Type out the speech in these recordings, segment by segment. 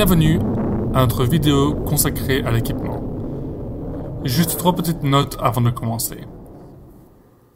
Bienvenue à notre vidéo consacrée à l'équipement. Juste trois petites notes avant de commencer.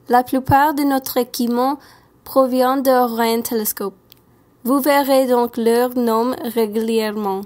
La plupart de notre équipement provient de Orion Telescope. Vous verrez donc leur nom régulièrement.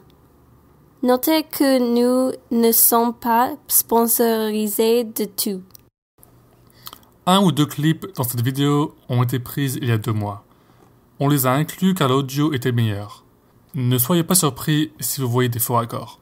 Notez que nous ne sommes pas sponsorisés de tout. Un ou deux clips dans cette vidéo ont été prises il y a deux mois. On les a inclus car l'audio était meilleur. Ne soyez pas surpris si vous voyez des faux raccords.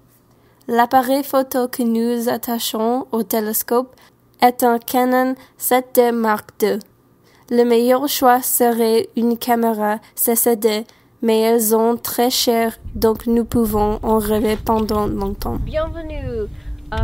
L'appareil photo que nous attachons au télescope est un Canon 7D Mark II. Le meilleur choix serait une caméra CCD, mais elles sont très chères, donc nous pouvons en rêver pendant longtemps. Bienvenue, euh,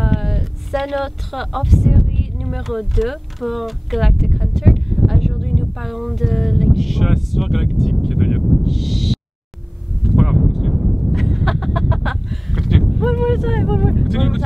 c'est notre off-série numéro 2 pour Galactic Hunter. Aujourd'hui, nous parlons de l'équipement. Chasseur galactique d'ailleurs. C'est pas grave, continue. One more, Continue.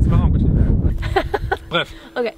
C'est pas grave, continue. Bref, Ok.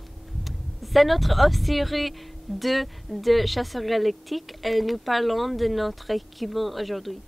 C'est notre off-série 2 de Chasseur Galactique et nous parlons de notre équipement aujourd'hui.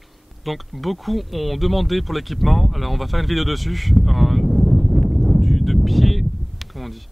donc beaucoup ont demandé pour l'équipement, alors on va faire une vidéo dessus. euh, du, de pied, comment on dit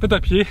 Tête à pied,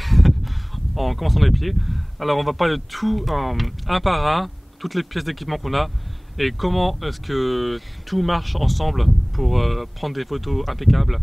en commençant des pieds. Alors on va parler de tout euh, un par un, toutes les pièces d'équipement qu'on a et comment est-ce que tout marche ensemble pour euh, prendre des photos impeccables.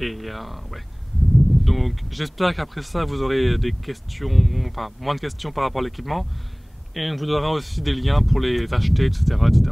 Et euh, ouais. Donc j'espère qu'après ça vous aurez des questions, enfin moins de questions par rapport à l'équipement. Et on vous donnera aussi des liens pour les acheter, etc. etc.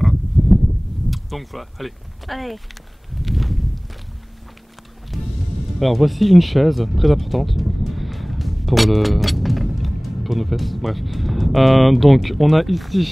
Donc voilà, allez. Allez, Alors voici une chaise très importante pour le pour nos fesses. Bref. Euh, donc on a ici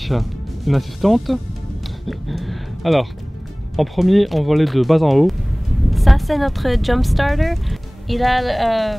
une assistante. Alors en premier on va aller de bas en haut. ça c'est notre jump starter. Il a, euh,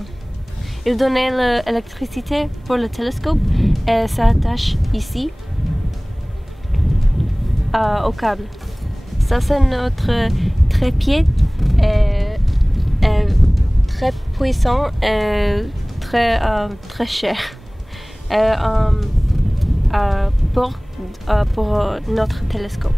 il donnait l'électricité pour le télescope et ça attache ici au câble. Ça c'est notre trépied, et, très puissant et très euh, très cher. Euh, pour euh, pour notre télescope.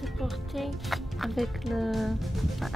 Supporté avec le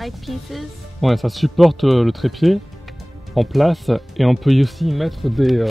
eyepieces. Ouais, ça supporte euh, le trépied en place et on peut y aussi mettre des euh,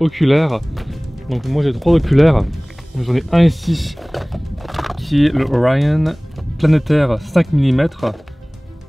oculaires. Donc moi j'ai trois oculaires. J'en ai un ici qui est le Orion planétaire 5 mm.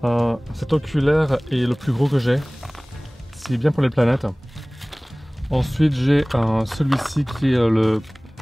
Euh, cet oculaire est le plus gros que j'ai. C'est bien pour les planètes. Ensuite j'ai celui-ci qui est euh, le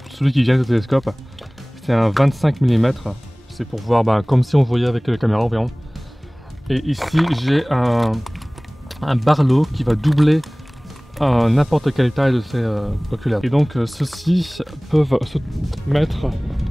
celui qui vient du télescope. C'est un 25 mm. C'est pour voir bah, comme si on voyait avec la caméra environ. Et ici, j'ai un, un qui va doubler euh, n'importe quelle taille de ces euh, oculaires. Et donc, euh, ceux-ci peuvent se mettre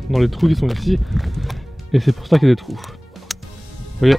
dans les trous qui sont ici. Et c'est pour ça qu'il y a des trous. Vous voyez,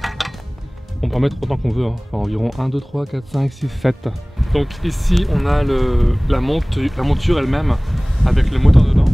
on peut en mettre autant qu'on veut. hein. Enfin, environ 1, 2, 3, 4, 5, 6, 7. Donc ici, on a le, la, monte- la monture elle-même avec le moteur dedans.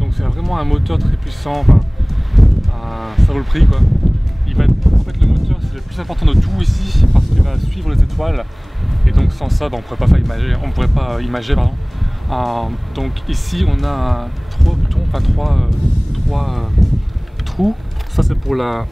Donc c'est vraiment un moteur très puissant. Enfin, ça vaut le prix quoi. Il va en fait, le moteur c'est le plus important de tout ici parce qu'il va suivre les étoiles. Et donc sans ça, bah, on pourrait pas pourrait pas imager. Euh, donc ici on a trois boutons, enfin trois, trois euh, trous. Ça c'est pour la,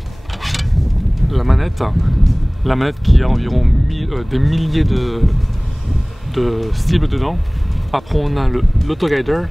la manette. La manette qui a environ euh, des milliers de, de cibles dedans. Après on a l'autoguider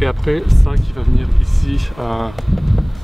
et après ça qui va venir ici euh,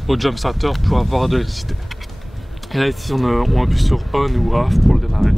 au jump starter pour avoir de l'électricité. Et là ici on, on appuie sur on ou off pour le démarrer.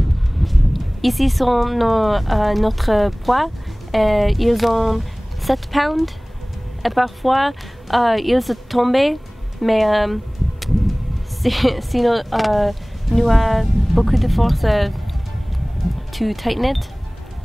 Ici sont nos, euh, notre poids. Euh, ils ont 7 pounds. Et parfois, euh, ils sont tombés. Mais euh, si, sinon, euh, nous avons beaucoup de force euh, to tighten it.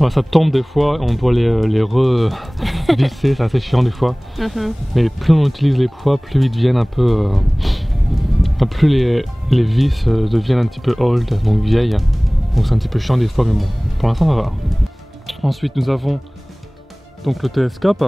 Ouais, ça tombe des fois, on doit les, euh, les revisser, c'est assez chiant des fois. Mhm. Mais plus on utilise les poids, plus ils deviennent un peu. euh, plus les, les vis euh, deviennent un petit peu old, donc vieilles. Donc c'est un petit peu chiant des fois, mais bon, pour l'instant ça va. Ensuite, nous avons donc le télescope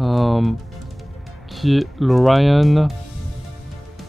euh, qui est l'Orion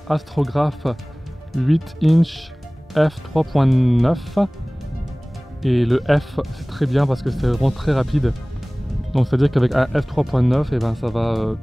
Astrograph 8 inch f3.9 et le F c'est très bien parce que c'est vraiment très rapide donc c'est à dire qu'avec un f3.9 et ben ça va euh,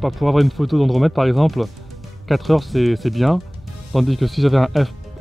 pour avoir une photo d'Andromède par exemple 4 heures c'est bien Tandis que si j'avais un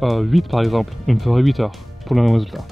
F8 par exemple, il me ferait 8 heures pour le même résultat.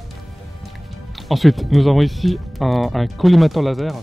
Ensuite, nous avons ici un, collimateur laser.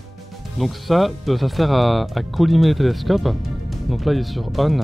Donc ça, euh, ça sert à, collimer les télescopes. Donc là, il est sur on.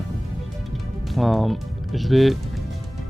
Euh, je vais...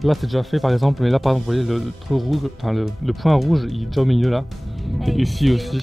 Là, c'est déjà fait par exemple, mais là, par exemple, vous voyez le, trou rouge, enfin le, point rouge, il est déjà au milieu là. Et, ici aussi,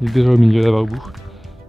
il est déjà au milieu là-bas au bout.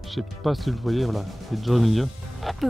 Je sais pas si vous le voyez, voilà, il est déjà au milieu.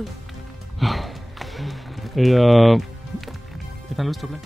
Et euh... Éteins-le s'il te plaît.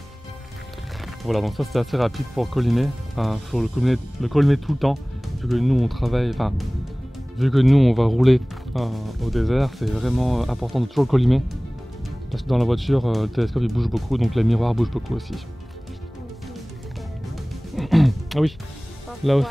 Voilà, donc ça c'est assez rapide pour collimer. Il faut le collimer, le collimer tout le temps, vu que nous on travaille, enfin, vu que nous on va rouler euh, au désert, c'est vraiment important de toujours le collimer. Parce que dans la voiture, euh, le télescope il bouge beaucoup, donc les miroirs bougent beaucoup aussi. ah oui, là aussi.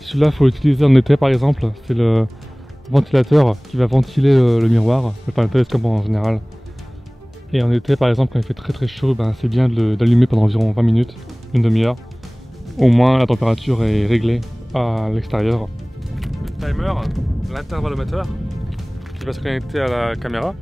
Celui-là, il faut l'utiliser en été par exemple. C'est le ventilateur qui va ventiler le, miroir, enfin le télescope en général. Et en été par exemple quand il fait très très chaud, ben, c'est bien d'allumer pendant environ 20 minutes, une demi-heure. Au moins la température est réglée à l'extérieur. Le timer, l'intervalomateur, se connecter à la caméra.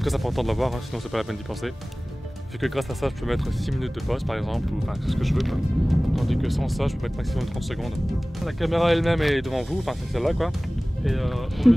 Très important de l'avoir, hein, sinon c'est pas la peine d'y penser. Vu que grâce à ça je peux mettre 6 minutes de pause par exemple, ou enfin ce que je veux. Tandis que sans ça je peux mettre maximum 30 secondes. La caméra elle-même est devant vous, enfin c'est celle-là quoi. Et euh, au,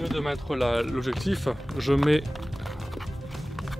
lieu de mettre l'objectif, je mets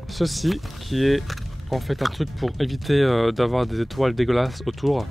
ceci qui est en fait un truc pour éviter euh, d'avoir des étoiles dégueulasses autour,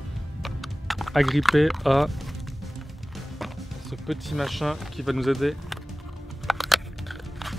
agrippé à ce petit machin qui va nous aider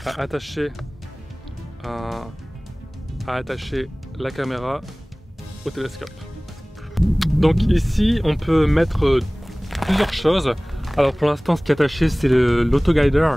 à attacher, à attacher la caméra au télescope. Donc ici on peut mettre plusieurs choses. Alors pour l'instant ce qui est attaché c'est l'auto-guider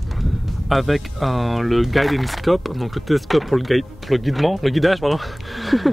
avec le guiding scope, donc le télescope pour le, le guidement, le guidage pardon.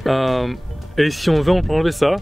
Euh, et si on veut on peut enlever ça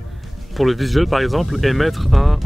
pour le visuel par exemple et mettre un,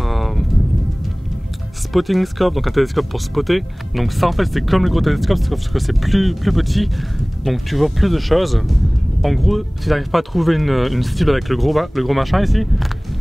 spotting scope, donc un télescope pour spotter. Donc ça en fait c'est comme le gros télescope sauf que c'est plus, plus petit, donc tu vois plus de choses. En gros, si tu n'arrives pas à trouver une, cible avec le gros, le gros machin ici,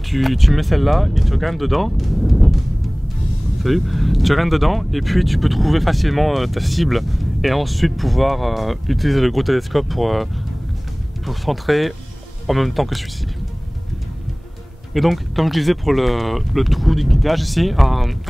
tu, tu mets celle-là et tu regardes dedans Salut. Tu rentres dedans et puis tu peux trouver facilement euh, ta cible et ensuite pouvoir euh, utiliser le gros télescope pour, euh, pour centrer en même temps que celui-ci. Et donc, comme je disais pour le, trou du guidage ici,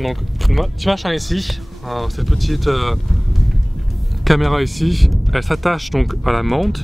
donc petit machin ici, cette petite caméra ici, elle s'attache donc à la montre,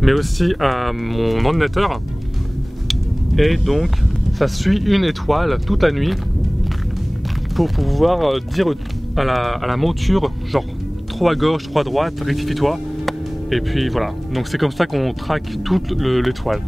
mais aussi à mon ordinateur. Et donc, ça suit une étoile toute la nuit pour pouvoir euh, dire à la, monture, genre trop à gauche, trop à droite, rectifie-toi. Et puis voilà, donc c'est comme ça qu'on traque toute l'étoile.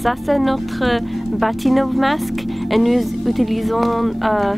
Ça c'est notre Batinov masque et nous utilisons euh,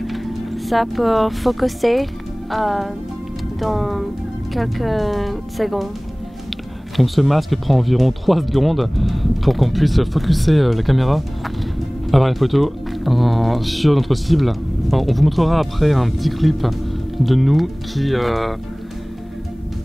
ça pour focuser euh, dans quelques secondes. Donc ce masque prend environ 3 secondes pour qu'on puisse focuser la caméra, avoir la photo sur notre cible on vous montrera après un petit clip de nous qui, euh,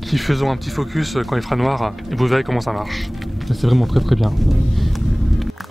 qui faisons un petit focus quand il fera noir et vous verrez comment ça marche. C'est vraiment très très bien.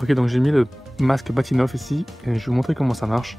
Ok donc j'ai mis le masque Batinov ici et je vais vous montrer comment ça marche.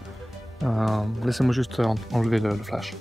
Euh, laissez-moi juste enlever le, le flash.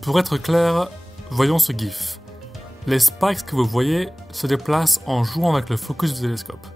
Pour être clair, voyons ce GIF. Les spikes que vous voyez se déplacent en jouant avec le focus du télescope.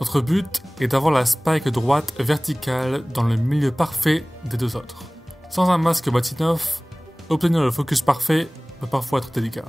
Notre but est d'avoir la spike droite verticale dans le milieu parfait des deux autres. Sans un masque Batinov, obtenir le focus parfait peut parfois être délicat.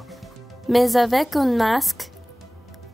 Mais avec un masque,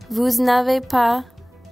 vous n'avez pas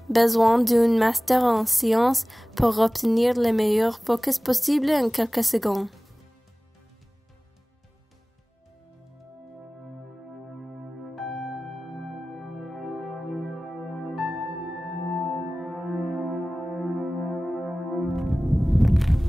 besoin d'un master en sciences pour obtenir le meilleur focus possible en quelques secondes.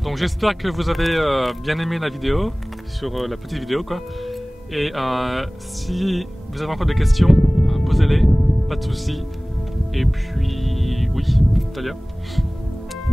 Donc j'espère que vous avez euh, bien aimé la vidéo, sur euh, la petite vidéo quoi. Et euh, si vous avez encore des questions, posez-les, pas de soucis. Et puis oui, Talia.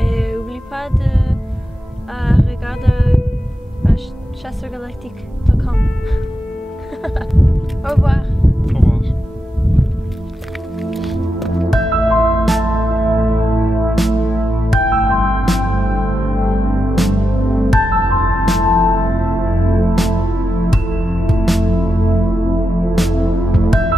Et n'oublie pas de regarder chasseurgalactique.com. Au revoir. Au revoir.